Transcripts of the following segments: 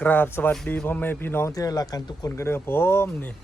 กราบสวัสดีพ่อแม่พี่น้องที่รักกันทุกคนก็เด้อผมนี่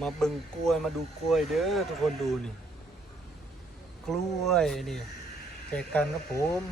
มาเบิ่งกล้วยมาดูกล้วยเด้อทุกคนดูนี่ กล้วยนี่แจกกันครับผม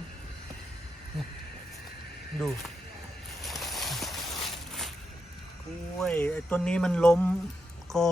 ดู กล้วยไอ้ต้นนี้มันล้มก็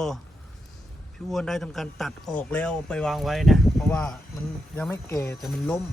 พี่อ้วนได้ทำการตัดออกแล้วไปวางไว้นะ เพราะว่ามันยังไม่แก่แต่มันล้ม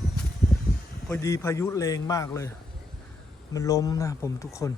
พอดีพายุแรงมากเลย มันล้มนะผมทุกคน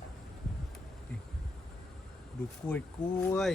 ดูกล้วยกล้วย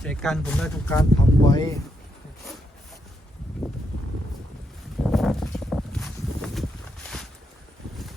ใจกันผมได้ทำการทำไว้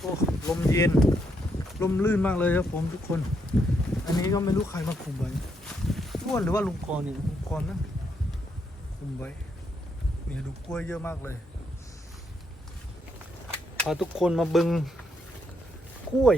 โอ้ลมเย็นลมลื่นมากเลยครับผมทุกคน อันนี้ก็ไม่รู้ใครมาคุมไว้อ้วนหรือว่าลุงกรเนี่ยลุงกรนะคุมไว้เนี่ยดูกล้วยเยอะมากเลยพาทุกคนมาบึง กล้วย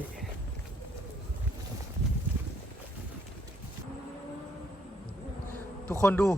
ทุกคนดู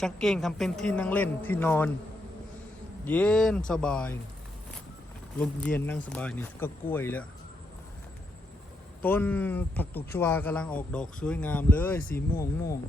ชักเก้งทำเป็นที่นั่งเล่นที่นอน เย็นสบายลมเย็นนั่งสบายนี่ก็กล้วยแล้วต้นผักตบชวากำลังออกดอกสวยงามเลยสีม่วงม่วง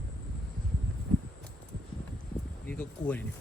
นี่ก็กล้วยนี่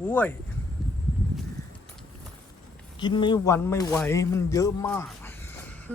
กล้วย กินไม่วันไม่ไหว มันเยอะมาก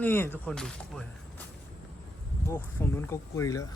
นี่ทุกคนดูกล้วย โอ้ฝั่งนู้นก็กล้วยแล้ว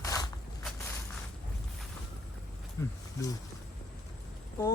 ดู โอ้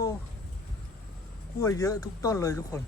กล้วยเยอะทุกต้นเลยทุกคน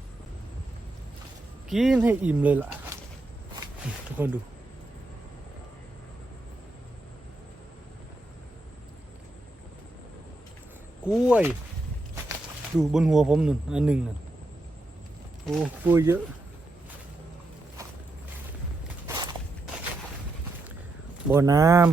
กินให้อิ่มเลยล่ะ ทุกคนดู กล้วย ดูบนหัวผมหนึ่งอันหนึ่งน่ะ โอ้กล้วยเยอะ บ่อน้ำ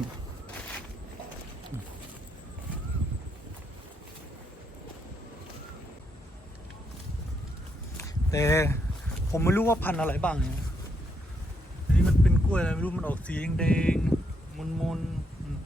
แต่ผมไม่รู้ว่าพันธุ์อะไรบ้างเนี่ยอันนี้มันเป็นกล้วยอะไรไม่รู้มันออกสีแดงๆมน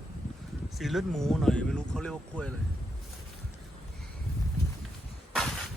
ๆสีเลือดหมูหน่อย ไม่รู้เขาเรียกว่ากล้วยอะไร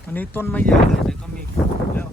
อั นนี้ต้นไม่ใหญ่เลยแต่ก็มีแล้ว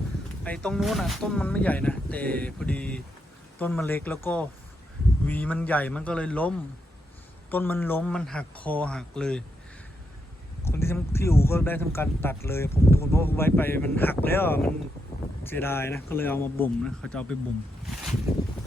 ไอ้ตรงนู้นอะต้นมันไม่ใหญ่นะแต่พอดีต้นมันเล็กแล้วก็วีมันใหญ่มันก็เลยล้ม ต้นมันล้มมันหักคอหักเลย คนที่ทำที่อู่ก็ได้ทำการตัดเลย ผมดูเพราะไว้ไปมันหักแล้วมันเสียดายนะก็เลยเอามาบ่มนะเขาจะเอาไปบ่ม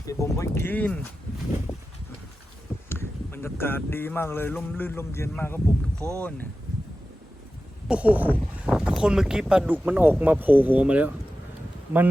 ไปบ่มไว้กินบรรยากาศดีมากเลยร่มรื่นร่มเย็นมากครับผมทุกคนเนี่ยโอ้โห ทุกคนเมื่อกี้ปลาดุกมันออกมาโผล่หัวมาแล้ว มัน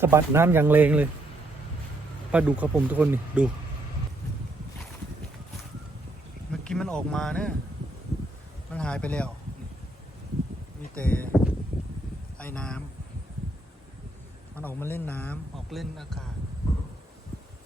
สะบัดน้ำอย่างแรงเลยปลาดุกครับผมทุกคนนี่ดู เมื่อกี้มันออกมาเนี่ยมันหายไปแล้ว มีแต่ไอ้น้ำมันออกมาเล่นน้ำออกเล่นอากาศ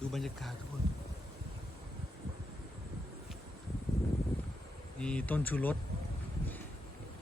ดูบรรยากาศทุกคนนี่ต้นชูรส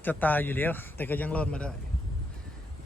จะตายอยู่แล้ว แต่ก็ยังรอดมาได้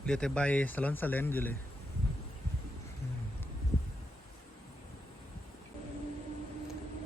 เหลือแต่ใบสลอนสแลนอยู่เลย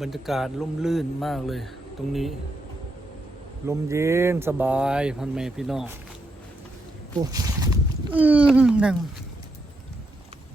บรรยากาศร่มรื่นมากเลย ตรงนี้ ลมเย็นสบายพ่อแม่พี่น้องโอ้ยนั่ง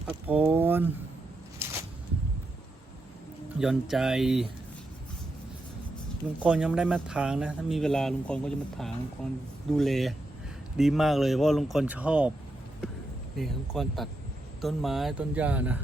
พักผ่อนย่อนใจ ลุงกรณ์ยังไม่ได้มาถางนะ ถ้ามีเวลาลุงกรณ์ก็จะมาถางลุงกรณ์ดูแลดีมากเลยเพราะลุงกรณ์ชอบนี่ลุงกรณ์ตัดต้นไม้ต้นหญ้านะ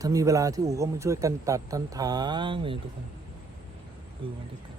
ถ้ามีเวลาที่อู่ก็มาช่วยกันตัดทันถางนี่ทุกคนดูบรรยากาศ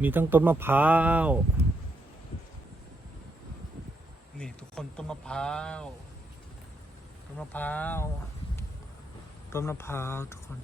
มีทั้งต้นมะพร้าวนี่ทุกคนต้นมะพร้าวต้นมะพร้าวต้นมะพร้าวทุกคน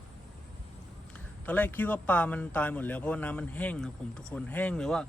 ตอนแรกคิดว่าปลามันตายหมดแล้วเพราะว่าน้ำมันแห้งนะผมทุกคนแห้งเลยว่า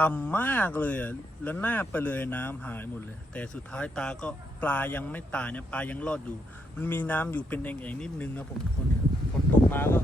ต่ำมากเลยอะแล้วหน้าไปเลยน้ำหายหมดเลย แต่สุดท้ายตาก็ปลายังไม่ตายเนี่ยปลายังรอดอยู่ มันมีน้ำอยู่เป็นเองๆนิดนึงนะผมทุกคนฝนตกมาก็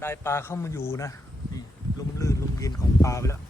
ได้ปลาเข้ามาอยู่นะนี่ลมลื่นลมเย็นของปลาไปแล้ว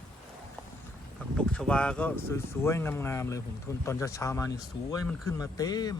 ผักตกชวาก็สวยๆงามๆเลยผมทุนตอนเช้าๆมานี่สวยมันขึ้นมาเต็ม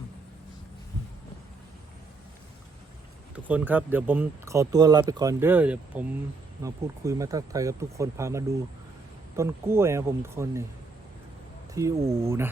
ทุ กคนครับ เดี๋ยวผมขอตัวลาไปก่อนเด้อเดี๋ยวผมมาพูดคุยมาทักทายกับทุกคนพามาดูต้นกล้วยนะผมทุกคนนี่ที่อู่นะ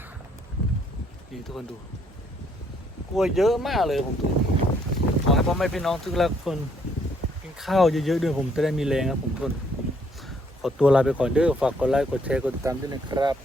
นี่ทุกคนดูกกล้วยเยอะมากเลยผมทุกขอให้พ่อแม่พี่น้องทุกคนกินข้าวเยอะๆด้วยผมจะได้มีแรงครับผมทุกคนผมขอตัวลาไปก่อนเด้อฝากกดไลค์กดแชร์กดติดตามด้วยนะครับ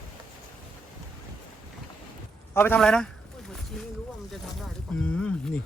เอาไปทำอะไรนะบดชีไม่รู้ว่ามันจะทำได้หรือเปล่า อืม นี่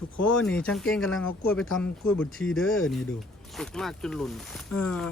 ทุกคนนี่ช่างเก้งกำลังเอากล้วยไปทำกล้วยบดชีเด้อนี่ดู สุกมากจนหล่นเออ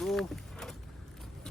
ดู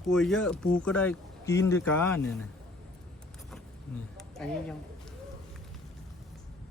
กล้วยเยอะปูก็ได้กินด้วยกันเนี่ยนะนี่อันนี้ยัง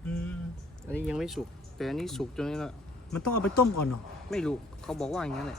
อืมอันนี้ยังไม่สุก แต่อันนี้สุกจนนี่ละมันต้องเอาไปต้มก่อนเนาะไม่รู้เขาบอกว่าอย่างนั้นแหละ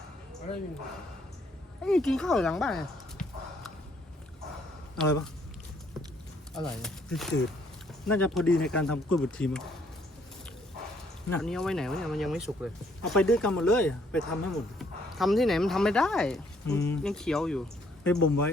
ไอ้นี่กินข้าวอยู่หลังบ้านไงอะไรปะอร่อยนะจืดๆน่าจะพอดีในการทำกล้วยบดชีมั้ง น่ะ อันนี้เอาไว้ไหนวะเนี่ยมันยังไม่สุกเลยเอาไปด้วยกันหมดเลย ไปทำให้หมด ทำที่ไหนมันทำไม่ได้อืม ยังเขียวอยู่ ไปบ่มไว้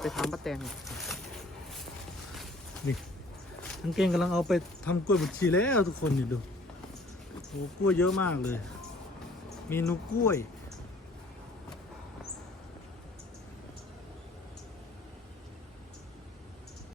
ไปทำป้าแตงช่างเก้งกำลังเอาไปทำกล้วยบดชีแล้วทุกคนนี่ดูโอ้กล้วยเยอะมากเลย เมนูกล้วยอ